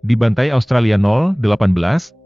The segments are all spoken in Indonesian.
Dibantai Australia 0-18,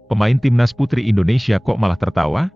pemain timnas putri Indonesia kok malah tertawa?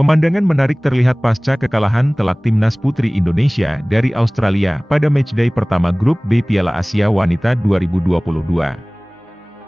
Pemandangan menarik terlihat pasca kekalahan telak timnas putri Indonesia dari Australia pada matchday pertama grup B Piala Asia Wanita 2022.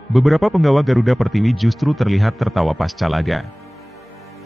Beberapa penggawa Garuda Pertiwi justru terlihat tertawa pasca laga.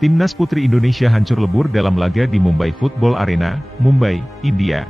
Timnas Putri Indonesia hancur lebur dalam laga di Mumbai Football Arena, Mumbai, India.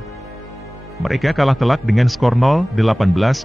Mereka kalah telak dengan skor 0-18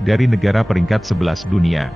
dari negara peringkat 11 dunia.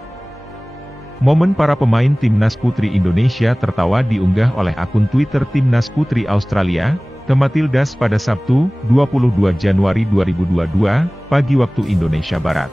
Momen para pemain Timnas Putri Indonesia tertawa diunggah oleh akun Twitter Timnas Putri Australia, Tematildas pada Sabtu, 22 Januari 2022, pagi waktu Indonesia Barat.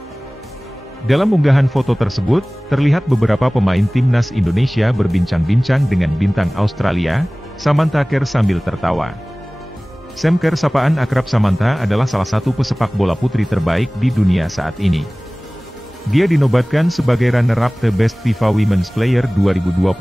Dalam unggahan foto tersebut, terlihat beberapa pemain timnas Indonesia berbincang-bincang dengan bintang Australia, Samantha Kerr sambil tertawa. Sam Kerr sapaan akrab Samantha adalah salah satu pesepak bola putri terbaik di dunia saat ini. Dia dinobatkan sebagai runner-up The Best FIFA Women's Player 2021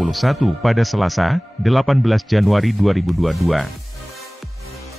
pada Selasa, 18 Januari 2022.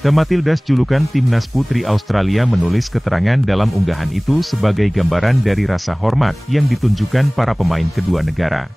Tematildas julukan timnas putri Australia menulis keterangan dalam unggahan itu sebagai gambaran dari rasa hormat yang ditunjukkan para pemain kedua negara.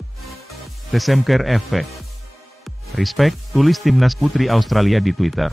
Tesemker Effect Respect, tulis timnas putri Australia di Twitter.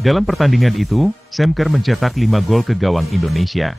Dalam pertandingan itu, Semker mencetak 5 gol ke gawang Indonesia.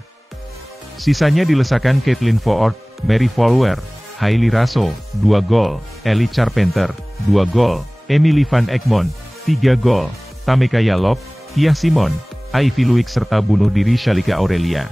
Sisanya dilesakan Caitlin Ford, Mary Fowler, Hailey Raso, 2 gol, Ellie Carpenter, 2 gol, Emily Van Egmond, 3 gol, Tameka Yalop, Kia Simon, Ivy Luik serta bunuh diri Shalika Aurelia.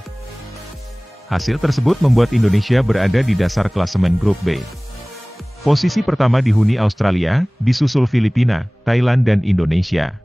Hasil tersebut membuat Indonesia berada di dasar klasemen grup B. Posisi pertama dihuni Australia, disusul Filipina, Thailand dan Indonesia.